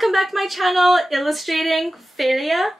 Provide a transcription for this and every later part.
welcome back to my channel, Illustrating Failure.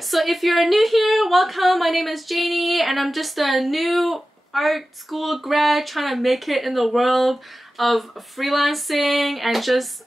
So if you're new here, welcome. My name is Janie and I'm just a new art school grad trying to make it in the world of freelancing and just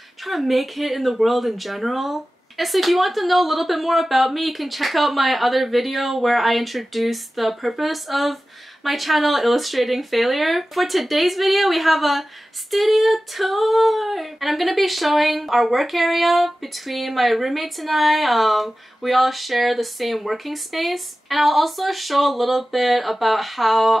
trying to make it in the world in general. And so if you want to know a little bit more about me, you can check out my other video where I introduce the purpose of my channel Illustrating Failure. For today's video, we have a studio tour! And I'm gonna be showing our work area between my roommates and I. Um, we all share the same working space. And I'll also show a little bit about how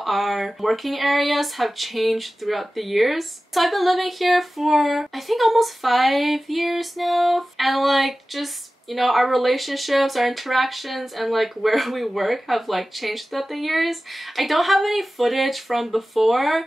our working areas have changed throughout the years. So I've been living here for, I think almost five years now. And like, just you know, our relationships, our interactions, and like where we work have like changed throughout the years. I don't have any footage from before,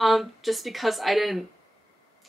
um, just because I didn't,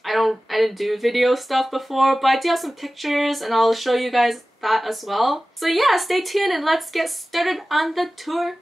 I don't, I didn't do video stuff before, but I do have some pictures and I'll show you guys that as well. So yeah, stay tuned and let's get started on the tour.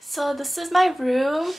So this is my room.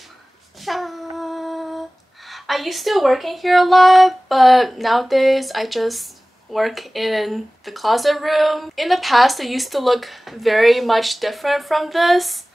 I used to work in here a lot, but nowadays I just work in the closet room. In the past, it used to look very much different from this.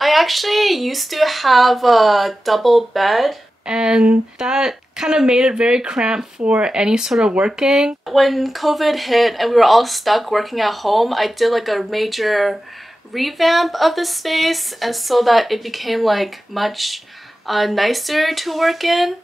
I actually used to have a double bed and that kind of made it very cramped for any sort of working. When COVID hit and we were all stuck working at home, I did like a major revamp of the space and so that it became like much uh, nicer to work in.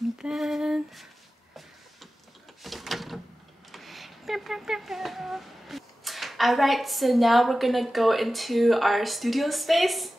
And then Alright, so now we're gonna go into our studio space.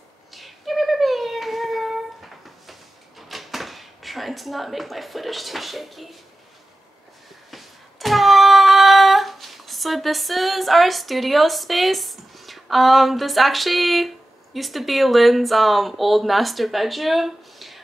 Trying to not make my footage too shaky. Ta-da! So this is our studio space. Um, this actually used to be Lynn's um, old master bedroom.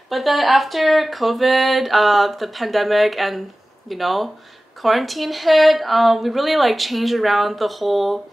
But then after COVID, uh, the pandemic and, you know, quarantine hit, um, we really like changed around the whole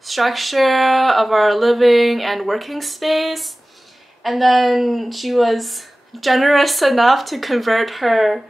structure of our living and working space. And then she was generous enough to convert her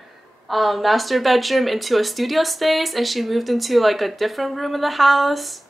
um, master bedroom into a studio space and she moved into like a different room in the house.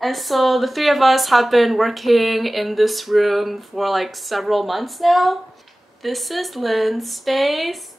And so the three of us have been working in this room for like several months now. This is Lynn's space.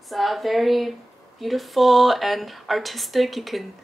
It's a very beautiful and artistic. You can,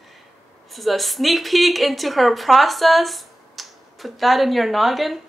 this is a sneak peek into her process. Put that in your noggin.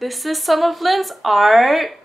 This is some of Lynn's art.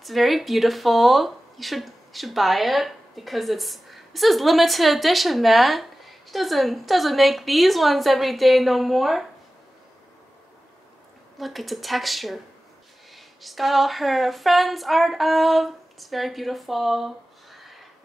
It's very beautiful. You should, you should buy it because it's, this is limited edition, man. She doesn't, doesn't make these ones every day no more. Look, it's a texture. She's got all her friends' art up. It's very beautiful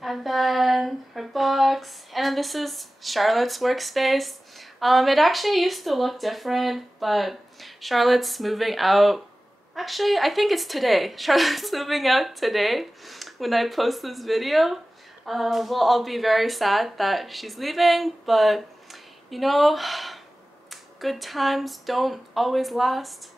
and then her books. And then this is Charlotte's workspace. Um, it actually used to look different but Charlotte's moving out. Actually I think it's today. Charlotte's moving out today when I post this video. Uh, we'll all be very sad that she's leaving but you know good times don't always last.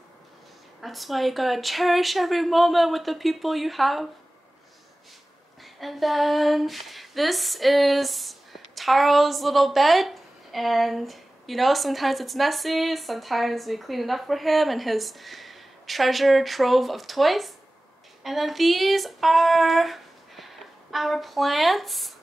That's why you gotta cherish every moment with the people you have and then this is Taro's little bed and you know sometimes it's messy, sometimes we clean it up for him and his treasure trove of toys. And then these are our plants.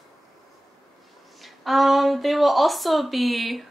Um, they will also be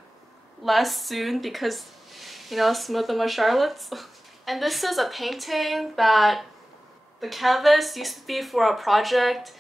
less soon because you know some of them are Charlotte's. and this is a painting that the canvas used to be for a project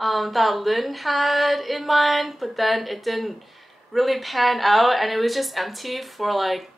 um, that Lynn had in mind, but then it didn't really pan out and it was just empty for like,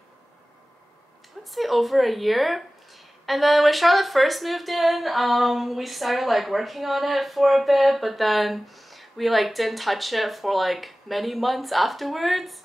let's say over a year. And then when Charlotte first moved in, um, we started like working on it for a bit, but then we like didn't touch it for like many months afterwards.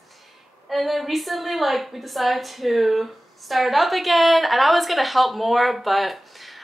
And then recently like we decided to start it up again and I was gonna help more, but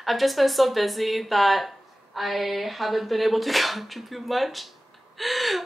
I've just been so busy that I haven't been able to contribute much.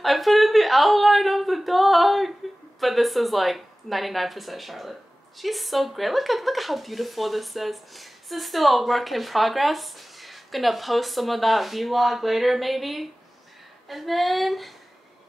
I put in the outline of the dog, but this is like 99% Charlotte. She's so great. Look at look at how beautiful this is. This is still a work in progress. I'm gonna post some of that vlog later maybe. And then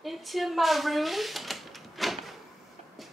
into my room.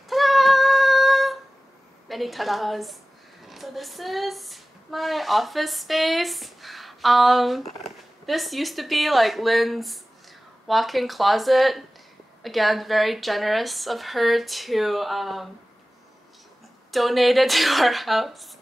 Ta-da! Many ta-das. So this is my office space. Um, this used to be like Lynn's walk-in closet. Again, very generous of her to um, donate it to our house.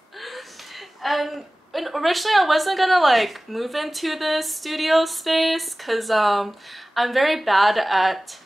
And originally I wasn't gonna like move into this studio space because um, I'm very bad at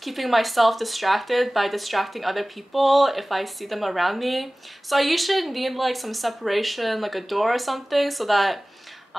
keeping myself distracted by distracting other people if I see them around me. So I usually need like some separation, like a door or something so that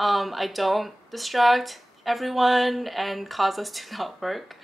um, I don't distract everyone and cause us to not work.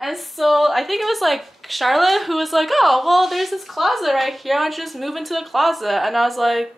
And so I think it was like Charlotte who was like, oh, well, there's this closet right here. Why don't you just move into the closet? And I was like,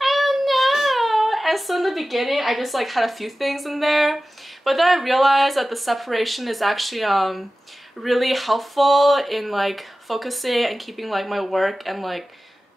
I don't know. And so in the beginning, I just like had a few things in there. But then I realized that the separation is actually um, really helpful in like focusing and keeping like my work and like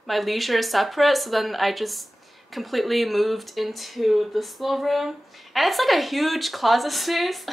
my leisure separate. So then I just completely moved into this little room. And it's like a huge closet space.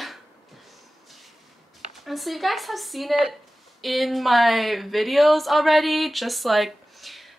and so you guys have seen it in my videos already, just like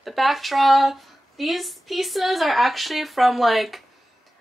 the backdrop. These pieces are actually from like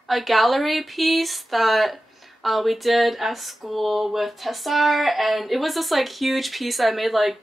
a gallery piece that uh, we did at school with Tessar and it was this like huge piece I made like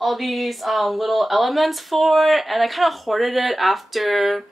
all these um, little elements for and I kind of hoarded it after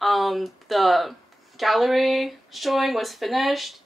um, the gallery showing was finished.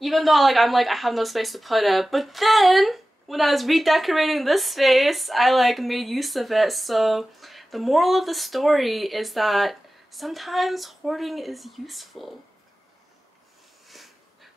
Even though like I'm like I have no space to put it, but then when I was redecorating this space, I like made use of it. So the moral of the story is that sometimes hoarding is useful.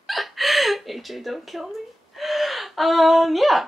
AJ, don't kill me. Um, yeah.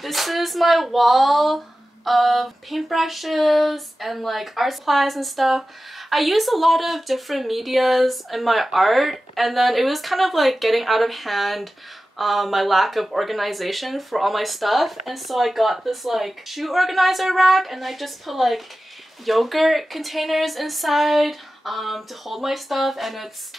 This is my wall of paintbrushes and like art supplies and stuff. I use a lot of different medias in my art and then it was kind of like getting out of hand um, my lack of organization for all my stuff and so I got this like shoe organizer rack and I just put like yogurt containers inside um, to hold my stuff and it's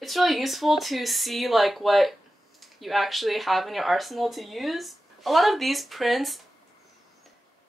it's really useful to see like what you actually have in your arsenal to use. A lot of these prints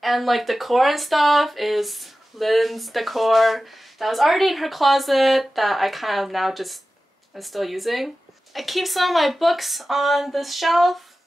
and like decor and stuff is Lynn's decor that was already in her closet that I kind of now just am still using. I keep some of my books on this shelf.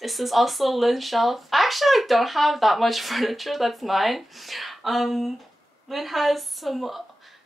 This is also Lynn's shelf. I actually don't have that much furniture that's mine. Um, Lynn has some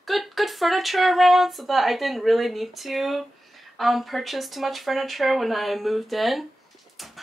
good good furniture around so that I didn't really need to um, purchase too much furniture when I moved in.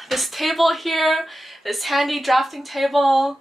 This table here this handy drafting table.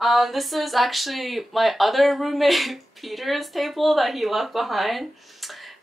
Um, this is actually my other roommate Peter's table that he left behind.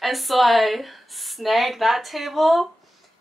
And so I snagged that table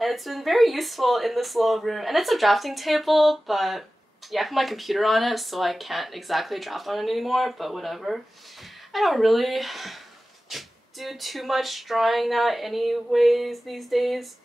and it's been very useful in this little room. And it's a drafting table, but yeah, I put my computer on it so I can't exactly draft on it anymore, but whatever. I don't really do too much drawing now anyways these days.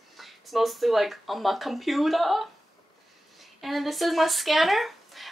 It's mostly like on my computer. And this is my scanner.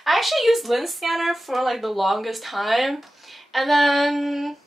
I actually used Lynn's scanner for like the longest time. And then,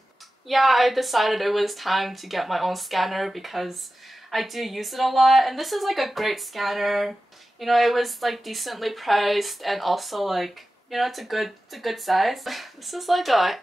yeah, I decided it was time to get my own scanner because I do use it a lot. And this is like a great scanner. You know, it was like decently priced and also like, you know, it's a good, it's a good size. this is like a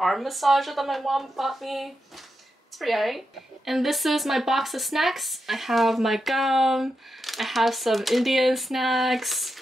arm massager that my mom bought me. And this is my box of snacks. I have my gum, I have some Indian snacks,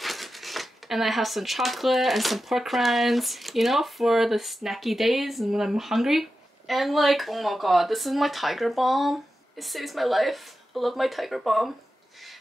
and I have some chocolate and some pork rinds, you know, for the snacky days and when I'm hungry. And like, oh my god, this is my Tiger Balm. It saves my life. I love my Tiger Balm.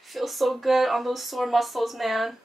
Feels so good on those sore muscles, man.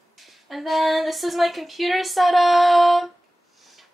And then this is my computer setup.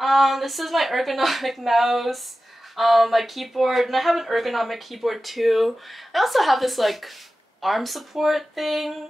Um, this is my ergonomic mouse um, my keyboard, and I have an ergonomic keyboard too. I also have this like arm support thing.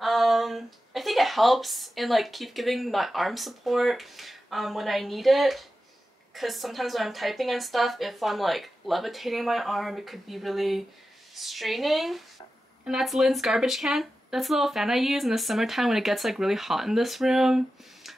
Um, I think it helps in like keep giving my arm support um, when I need it. Because sometimes when I'm typing and stuff, if I'm like levitating my arm, it could be really straining. And that's Lynn's garbage can. That's a little fan I use in the summertime when it gets like really hot in this room.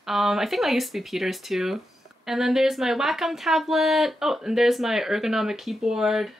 Um, I think that used to be Peter's too. And then there's my Wacom tablet. Oh, and there's my ergonomic keyboard.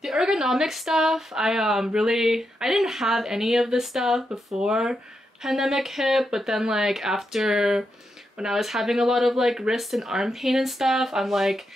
The ergonomic stuff, I um really I didn't have any of this stuff before pandemic hit, but then like after when I was having a lot of like wrist and arm pain and stuff, I'm like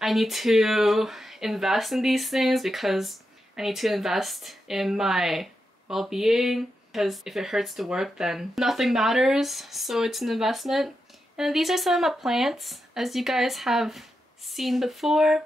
I need to invest in these things because I need to invest in my well-being because if it hurts to work then nothing matters so it's an investment and these are some of my plants as you guys have seen before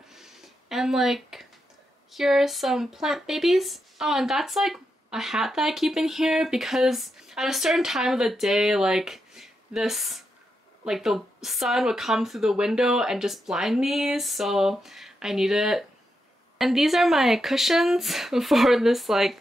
and like here are some plant babies oh and that's like a hat that I keep in here because at a certain time of the day like this like the sun would come through the window and just blind me so I need it and these are my cushions for this like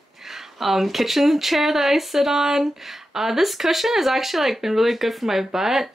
um, kitchen chair that I sit on. Uh, this cushion has actually like been really good for my butt.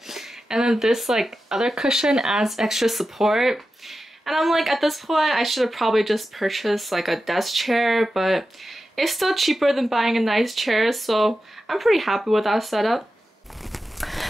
And then this like other cushion adds extra support. And I'm like at this point I should have probably just purchased like a desk chair but it's still cheaper than buying a nice chair so I'm pretty happy with that setup.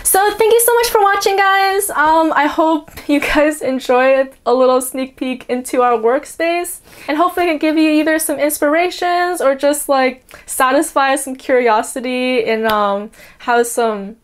So thank you so much for watching guys. Um, I hope you guys enjoyed a little sneak peek into our workspace and hopefully I can give you either some inspirations or just like satisfy some curiosity in um, how some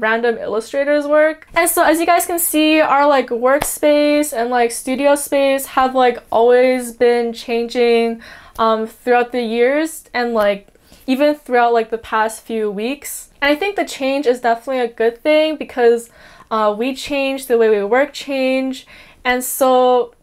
random illustrators work. And so as you guys can see, our like workspace and like studio space have like always been changing um, throughout the years and like even throughout like the past few weeks. And I think the change is definitely a good thing because uh, we change, the way we work change. And so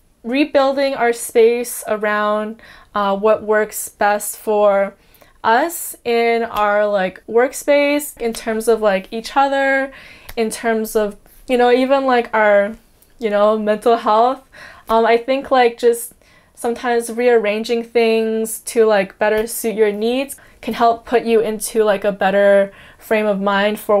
rebuilding our space around uh, what works best for us in our like workspace in terms of like each other in terms of you know even like our you know mental health um, i think like just sometimes rearranging things to like better suit your needs can help put you into like a better frame of mind for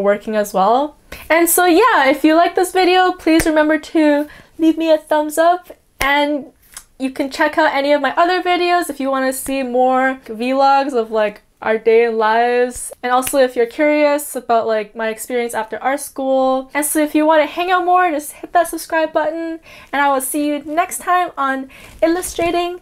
working as well. And so yeah, if you like this video, please remember to leave me a thumbs up and you can check out any of my other videos if you want to see more vlogs of like our day in lives and also if you're curious about like my experience after art school and so if you want to hang out more just hit that subscribe button and I will see you next time on illustrating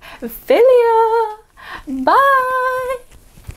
Failure. Bye!